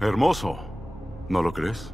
Hermoso. ¿No lo crees?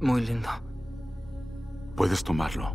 Muy lindo. Puedes tomarlo.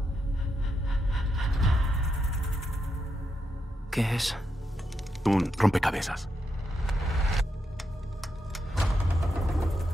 ¿Qué es? Un rompecabezas.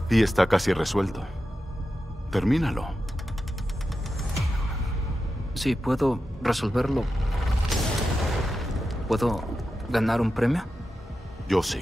Y está casi resuelto. Termínalo. Si puedo resolverlo, ¿puedo ganar un premio? Yo sí.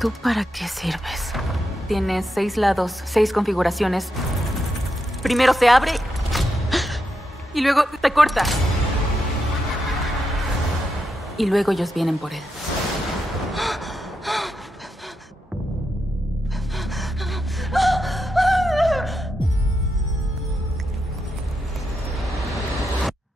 ¿Tú para qué sirves? Tienes seis lados, seis configuraciones. Primero se abre y luego te corta. Y luego ellos vienen por él.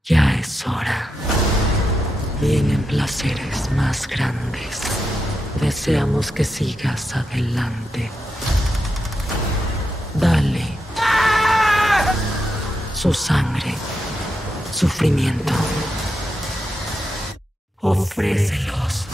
Ya es hora. Vienen placeres más grandes. Deseamos que sigas adelante. Dale. Su sangre. Sufrimiento. Ofrécelos.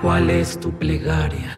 ¿Cuál es tu plegaria?